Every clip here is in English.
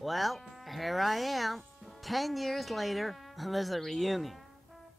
Well, here I am. Ten years later, there's a reunion.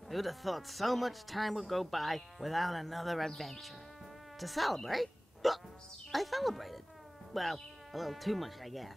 Who'd have thought so much time would go by without another adventure? To celebrate? I celebrated. Well, a little too much, I guess.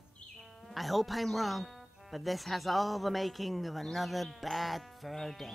I hope I'm wrong, but this has all the making of another bad fur day.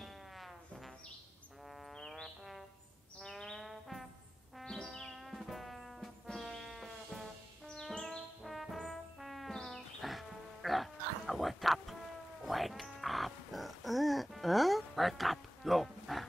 Uh, huh? Wake up. You. Uh,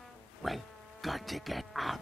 well, got to get up.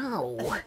Oh,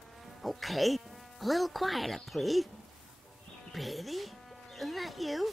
okay. A little quieter, please. Pretty? Is that you?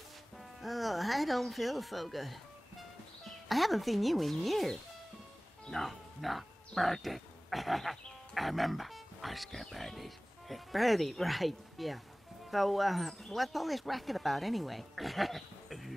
Oh, I don't feel so good. I haven't seen you in years. No, no. Birdie. Remember, I Oscar birdies. Birdie, right, yeah. So, uh, what's all this racket about anyway?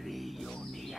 Reunion.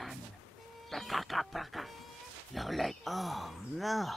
No late. Oh, no.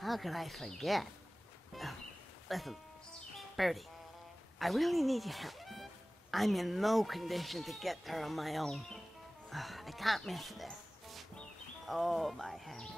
How could I forget? Uh, listen, Birdie, I really need your help. I'm in no condition to get there on my own. I can't miss this. Oh, my head.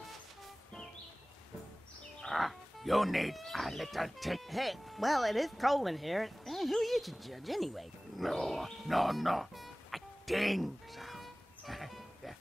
Ah, you need a little tick. Hey, well, it is cold in here. Eh, who are you to judge anyway? No, no, no. A ding sound. Yeah.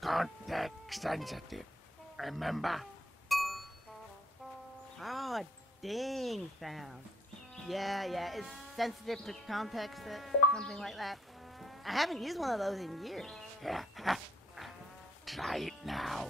Contact sensitive. Remember? Oh, a ding sound. Yeah, yeah, it's sensitive to context, uh, something like that. I haven't used one of those in years. Yeah. Try it now.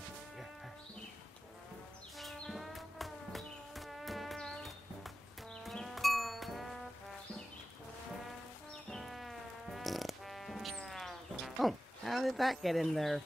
Oh, how did that get in there?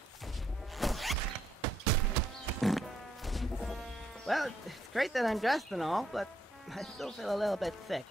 Well, it's great that I'm dressed and all, but I still feel a little bit sick.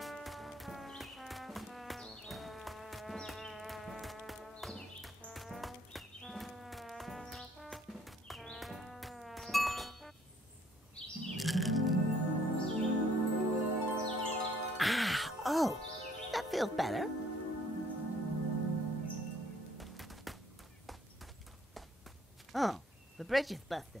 Oh, the bridge is busted.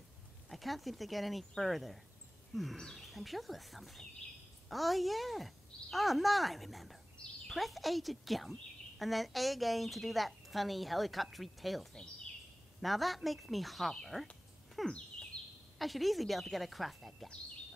I can't seem to get any further. Hmm, I'm sure there was something. Oh, yeah. Oh, now I remember. Press A to jump, and then A again to do that funny helicopter tail thing. Now that makes me hover. Hmm. I should easily be able to get across that gap.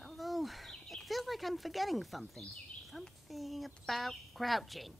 Although, it feels like I'm forgetting something. Something about crouching.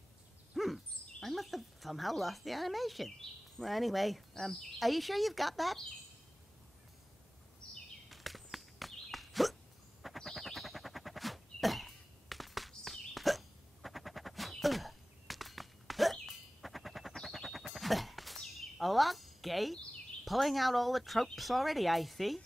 Hmm. I must have somehow lost the animation. Well, anyway, um, are you sure you've got that? Lock gate? Pulling out all the tropes already, I see.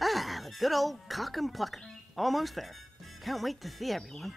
Ah, the good old cock and plucker. Almost there. Can't wait to see everyone.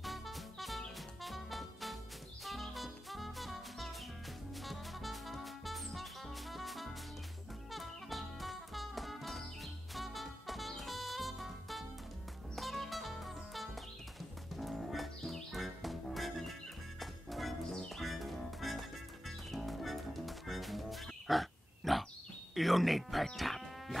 You need top. Yeah.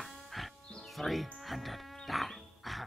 Three hundred dollar. Uh-huh.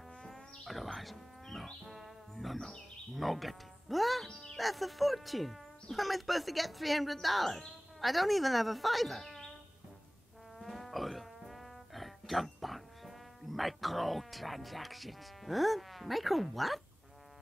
Otherwise, no. No, no. No get it. What? That's a fortune. Where am I supposed to get $300? I don't even have a fiver. Oil. Uh, junk bonds. Micro transactions. Huh? Micro what?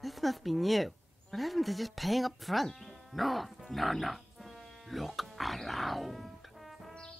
This must be new. What happened to just paying up front? No, no, no. Look around.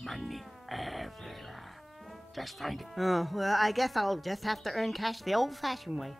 Money everywhere. Just find it. Oh, well, I guess I'll just have to earn cash the old-fashioned way.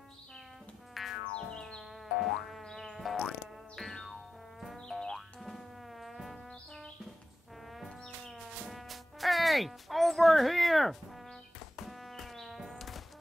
Hey, over here!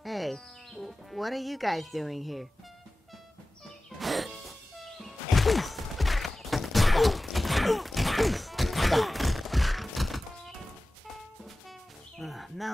Hey, what are you guys doing here?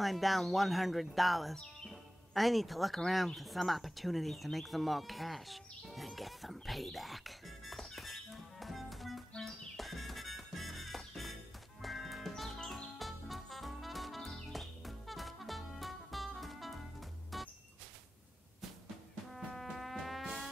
I'm down $100. I need to look around for some opportunities to make some more cash and get some payback.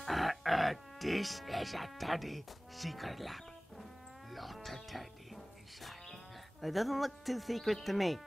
Uh, uh, this is a Tediz secret lab. Lot of Tediz inside. It doesn't look too secret to me.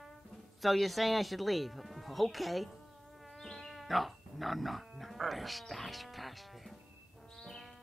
So you're saying I should leave? Okay. No, no, no, no. There's stash cash here.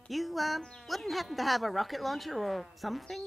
You, um, wouldn't happen to have a rocket launcher or something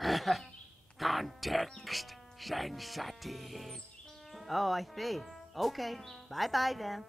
then? Context sensitive. Oh, I see. Okay. Bye bye then.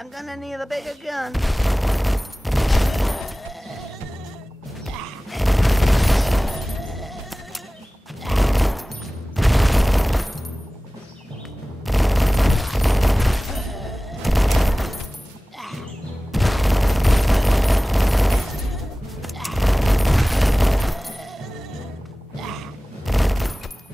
I'm gonna need a bigger gun.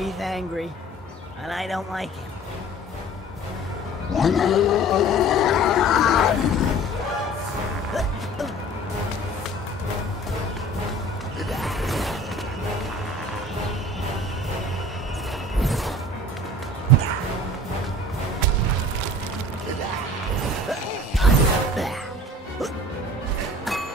He's angry, and I don't like him.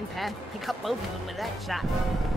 Frying pan. He cut both of them with that shot.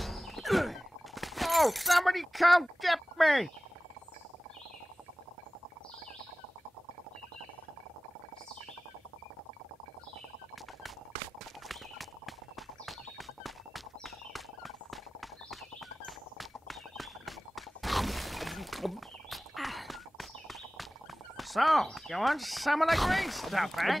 So, you want some of the green stuff, eh?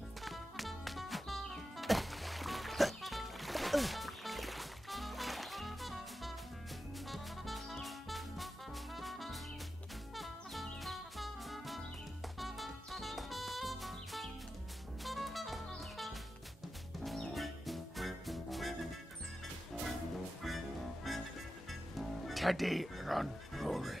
Teddy Run Rory.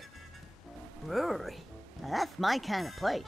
Brewery. Now, that's my kind of place.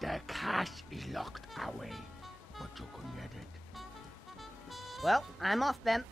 The cash is locked away, but you can get it. Well, I'm off then.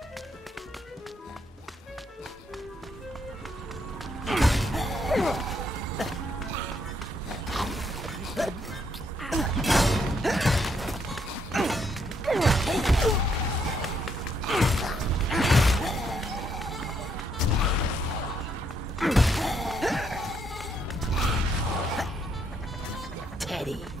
Teddy,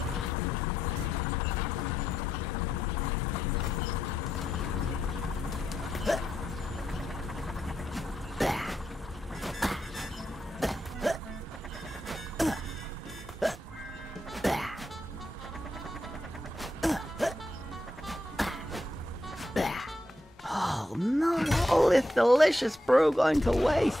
delicious brew going to waste.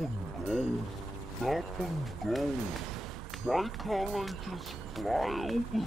And go. Stop and go. Why can't I just fly over me?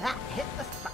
That hit the spot.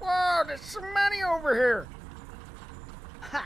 Whoa, there's some money over here. Ha!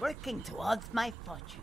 Working towards my fortune.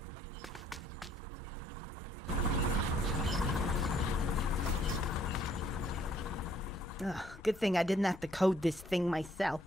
Good thing I didn't have to code this thing myself.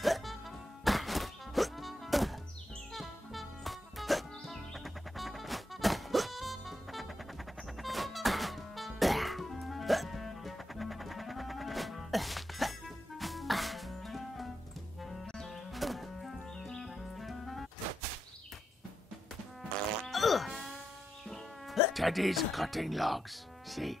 Tediz cutting logs. See?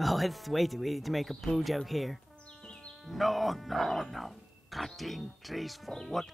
Oh, it's way too easy to make a poo joke here. No, no, no. Cutting trees for wood.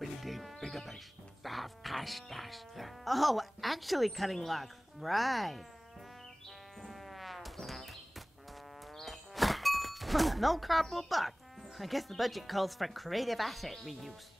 Building bigger base. To have cash dash. Yeah. Oh, actually cutting logs. Right. no cardboard box. I guess the budget calls for creative asset reuse.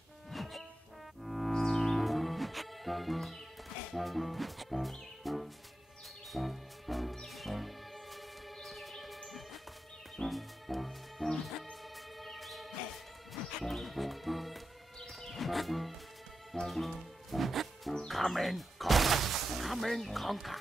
Come in, Conker.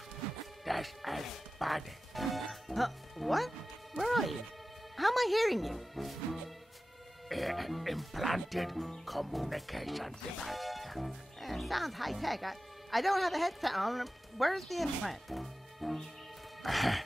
That's as bad. Huh? What? Where are you? How am I hearing you? Uh, implanted communication device. Eh, sounds high tech. I, I don't have a headset on. Where's the implant?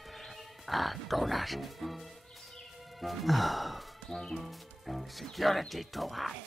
Ah, don't ask. Security too high.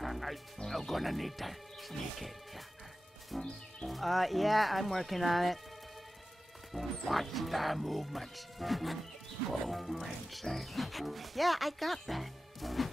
I, I, I'm gonna need to sneak in. Yeah. Uh, yeah, I'm working on it. Watch the movements. Go and say. Yeah, I got that.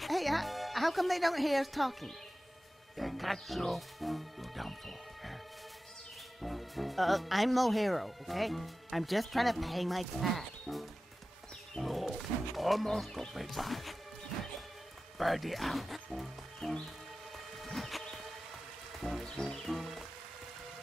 Hey, how, how come they don't hear us talking? They catch you, you're done for. Uh, I'm no hero, okay? I'm just trying to pay my tab. You almost got me back. Birdie out.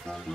Thank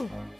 Uhul!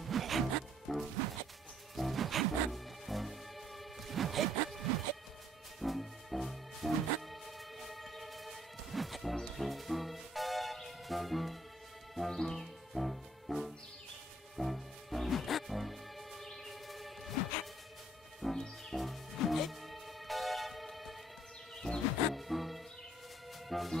Oh,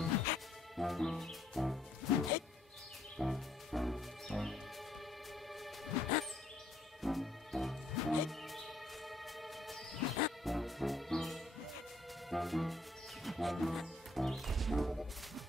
this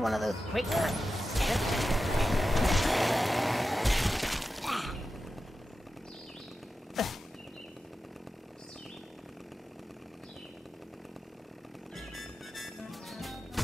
one of those quick.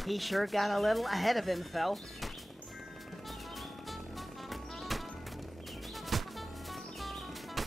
He sure got a little ahead of himself.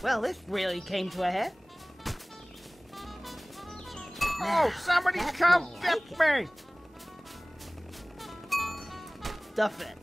Well, this really came to a head. Oh, somebody come get like me! Stuff it.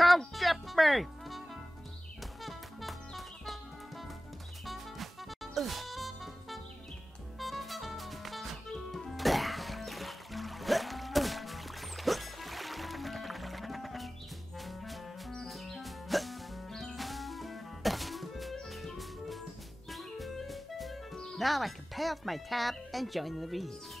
Now I can pay off my tab and join the reunion.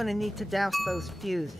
Gonna need to douse those fuses.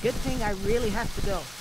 Good thing I really have to go.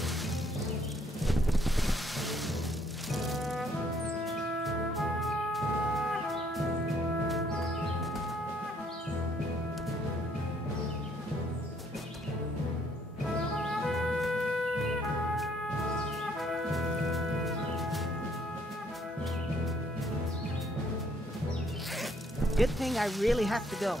I really have to go.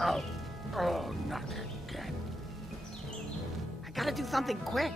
Oh, oh, not again. I gotta do something quick.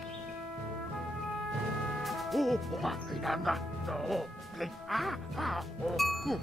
Oh, Miranda, no, please. Ah, ah, oh, oh.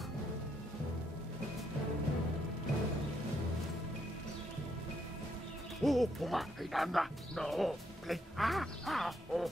Oh, Miranda, no, please. Ah, ah, oh,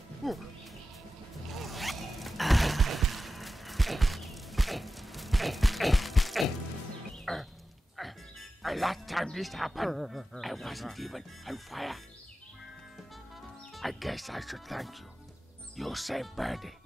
this happened, I wasn't even on fire. I guess I should thank you. You saved Birdie.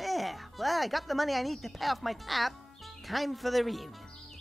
Yeah, well, I got the money I need to pay off my tab. Time for the reunion.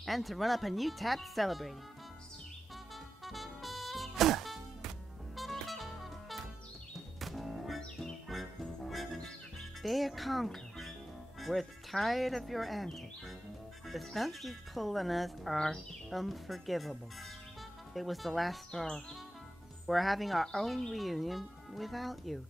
And to run up a new tab celebrating. Bear Conker. We're tired of your antics. The stunts you've pulled on us are unforgivable. It was the last straw. We're having our own reunion without you,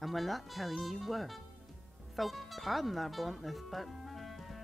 and we're not telling you where. So pardon our bluntness, but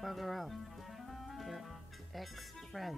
bugger off. Your ex-friend.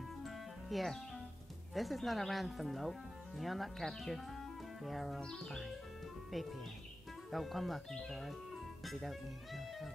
Yes, this is not a ransom note. You're not captured. We are all fine. VPN. Don't come looking for us. We don't need your help.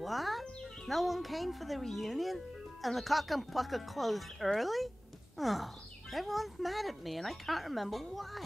What? No one came for the reunion? And the cock and plucker closed early? Oh, everyone's mad at me and I can't remember why.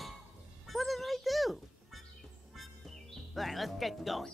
What did I do? Alright, let's get going.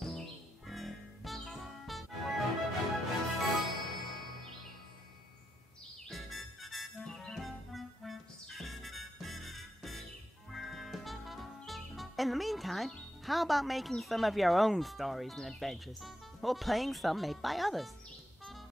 In the meantime, how about making some of your own stories and adventures? Or playing some made by others?